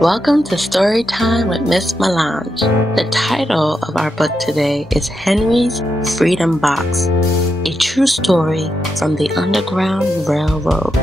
Welcome to Story Time with Miss Melange. The title of our book today is Henry's Freedom Box, a true story from the Underground Railroad.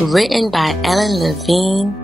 Written by Ellen Levine,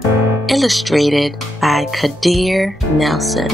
illustrated by Kadir Nelson.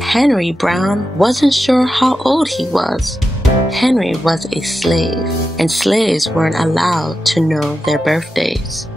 Henry Brown wasn't sure how old he was. Henry was a slave, and slaves weren't allowed to know their birthdays.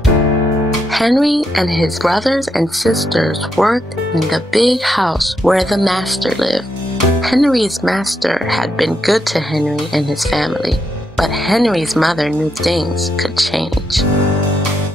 Henry and his brothers and sisters worked in the big house where the master lived. Henry's master had been good to Henry and his family, but Henry's mother knew things could change.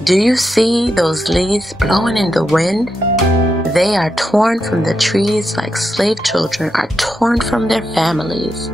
Do you see those leaves blowing in the wind? They are torn from the trees like slave children are torn from their families.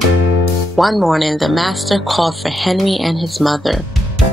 One morning, the master called for Henry and his mother.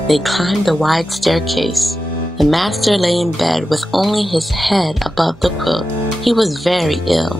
They climbed the wide staircase. The master lay in bed with only his head above the quilt. He was very ill.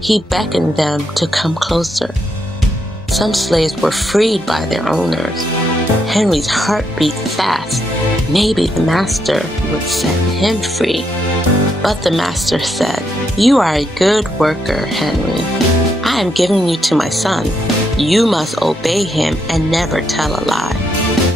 He beckoned them to come closer. Some slaves were freed by their owners. Henry's heart beat fast. Maybe the master would set him free. But the master said, You are a good worker, Henry. I am giving you to my son. You must obey him and never tell a lie.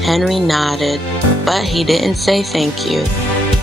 Henry nodded, but he didn't say thank you.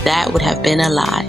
That would have been a lie.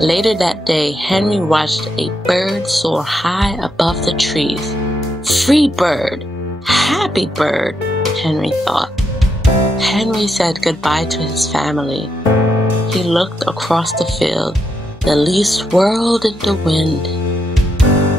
Later that day, Henry watched a bird soar high above the trees. Free bird! Happy bird! Henry thought. Henry said goodbye to his family. He looked across the field. The leaves swirled in the wind.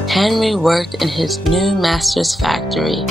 Henry worked in his new master's factory.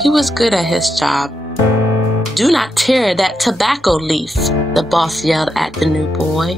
He was good at his job. Do not tear that tobacco leaf, the boss yelled at the new boy.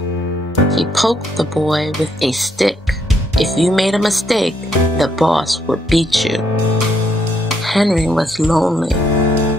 He poked the boy with a stick. If you made a mistake, the boss would beat you. Henry was lonely.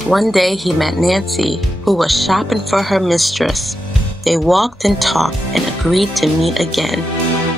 One day he met Nancy, who was shopping for her mistress. They walked and talked and agreed to meet again.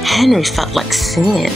Henry felt like singing,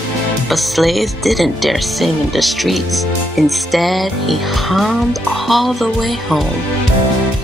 but slaves didn't dare sing in the streets. Instead, he hummed all the way home.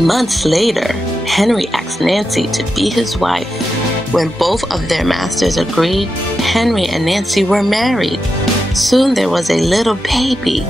Months later, Henry asked Nancy to be his wife. When both of their masters agreed, Henry and Nancy were married. Soon there was a little baby,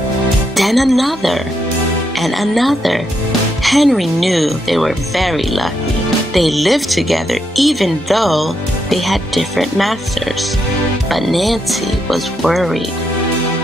then another, and another. Henry knew they were very lucky. They lived together even though they had different masters. But Nancy was worried.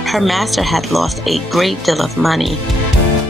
Her master had lost a great deal of money.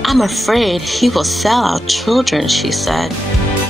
I'm afraid he will sell our children, she said.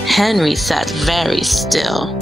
Henry sat very still.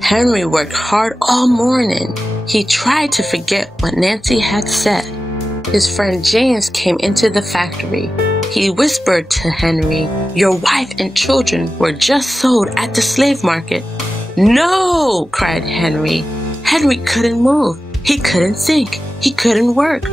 Henry worked hard all morning. He tried to forget what Nancy had said. His friend James came into the factory. He whispered to Henry, Your wife and children were just sold at the slave market. No, cried Henry. Henry couldn't move. He couldn't think. He couldn't work.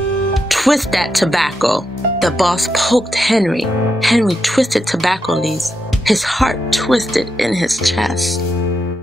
Twist that tobacco. The boss poked Henry. Henry twisted tobacco leaves. His heart twisted in his chest.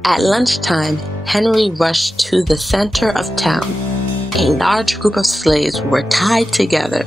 At lunchtime, Henry rushed to the center of town. A large group of slaves were tied together.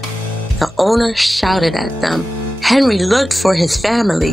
The owner shouted at them. Henry looked for his family.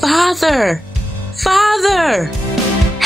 Father! Father!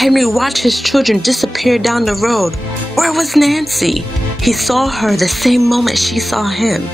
Henry watched his children disappear down the road. Where was Nancy? He saw her the same moment she saw him.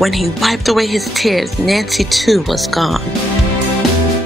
When he wiped away his tears, Nancy too was gone.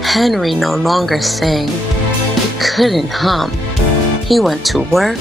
Henry no longer sang. He couldn't hum. He went to work,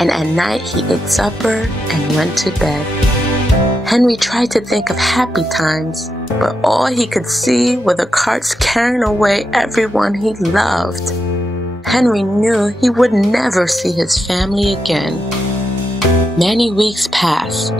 and at night he ate supper and went to bed. Henry tried to think of happy times, but all he could see were the carts carrying away everyone he loved. Henry knew he would never see his family again. Many weeks passed.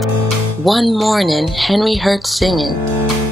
One morning, Henry heard singing.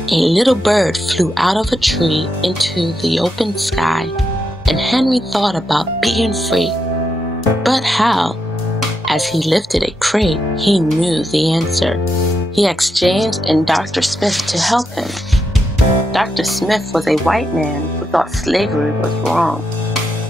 A little bird flew out of a tree into the open sky, and Henry thought about being free. But how? As he lifted a crate, he knew the answer. He asked James and Dr. Smith to help him. Dr. Smith was a white man who thought slavery was wrong.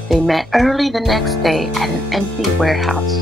They met early the next day at an empty warehouse.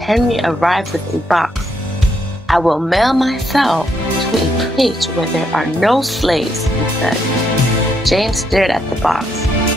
Henry arrived with a box. I will mail myself to a place where there are no slaves, he said. James stared at the box,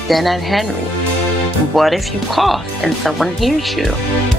then at Henry. What if you cough and someone hears you?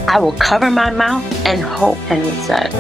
I will cover my mouth and hope, Henry said.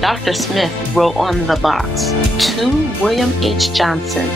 Dr. Smith wrote on the box to William H. Johnson,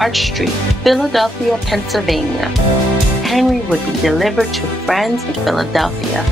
Arch Street, Philadelphia, Pennsylvania. Henry would be delivered to friends in Philadelphia.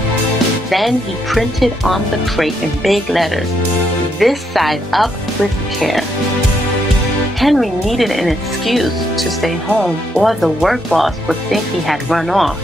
Then he printed on the crate in big letters, this side up with care. Henry needed an excuse to stay home or the work boss would think he had run off.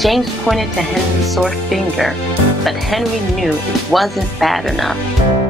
James pointed to Henry's sore finger, but Henry knew it wasn't bad enough.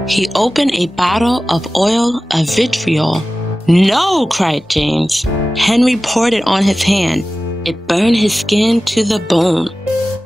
He opened a bottle of oil of vitriol. No, cried James. Henry poured it on his hand. It burned his skin to the bone.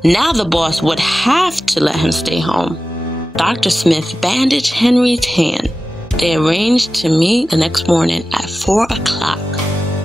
Now the boss would have to let him stay home. Dr. Smith bandaged Henry's hand. They arranged to meet the next morning at 4 o'clock.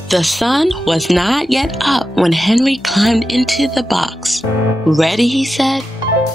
The sun was not yet up when Henry climbed into the box. Ready, he said.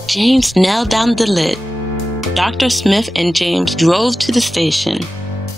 James nailed down the lid. Dr. Smith and James drove to the station.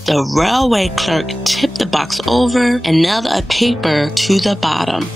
The railway clerk tipped the box over and nailed a paper to the bottom.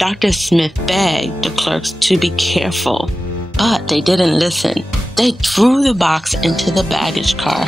Dr. Smith begged the clerks to be careful, but they didn't listen. They threw the box into the baggage car.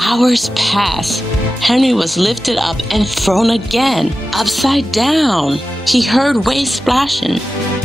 Hours passed. Henry was lifted up and thrown again, upside down. He heard waves splashing.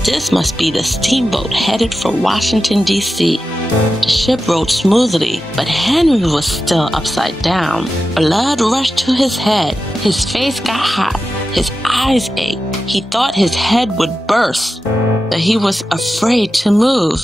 This must be the steamboat headed for Washington, D.C. The ship rode smoothly, but Henry was still upside down. Blood rushed to his head. His face got hot. His eyes ached. He thought his head would burst, but he was afraid to move.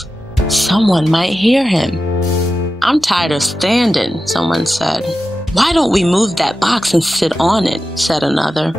Someone might hear him. I'm tired of standing, someone said. Why don't we move that box and sit on it? said another.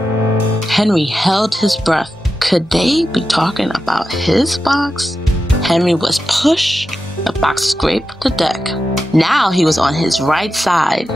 Henry held his breath. Could they be talking about his box? Henry was pushed. The box scraped the deck. Now he was on his right side,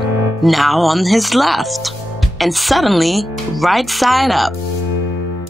now on his left, and suddenly right side up.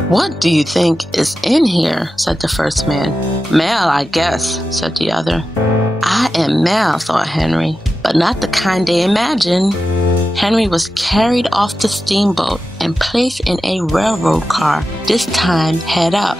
What do you think is in here? said the first man. Mail, I guess, said the other. I am Mal, thought Henry, but not the kind they imagine. Henry was carried off the steamboat and placed in a railroad car, this time head up.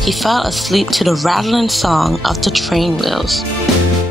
He fell asleep to the rattling song of the train wheels.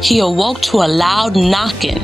He awoke to a loud knocking.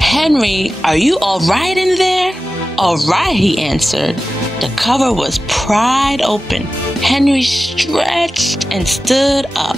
Henry, are you all right in there? All right, he answered. The cover was pried open. Henry stretched and stood up.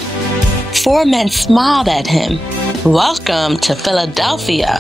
Four men smiled at him. Welcome to Philadelphia.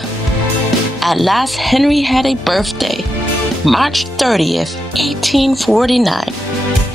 At last, Henry had a birthday, March 30th, 1849,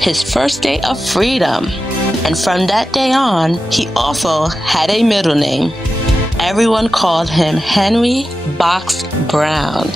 his first day of freedom. And from that day on, he also had a middle name. Everyone called him Henry Box Brown.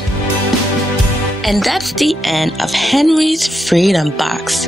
And that's the end of Henry's Freedom Box.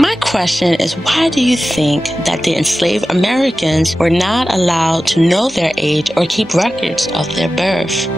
My question is why do you think that the enslaved Americans were not allowed to know their age or keep records of their birth?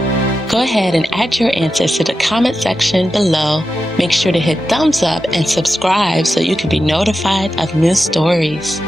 Go ahead and add your answers to the comment section below. Make sure to hit thumbs up and subscribe so you can be notified of new stories.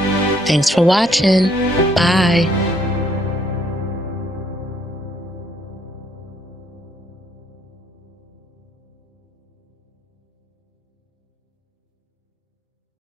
Thanks for watching. Bye.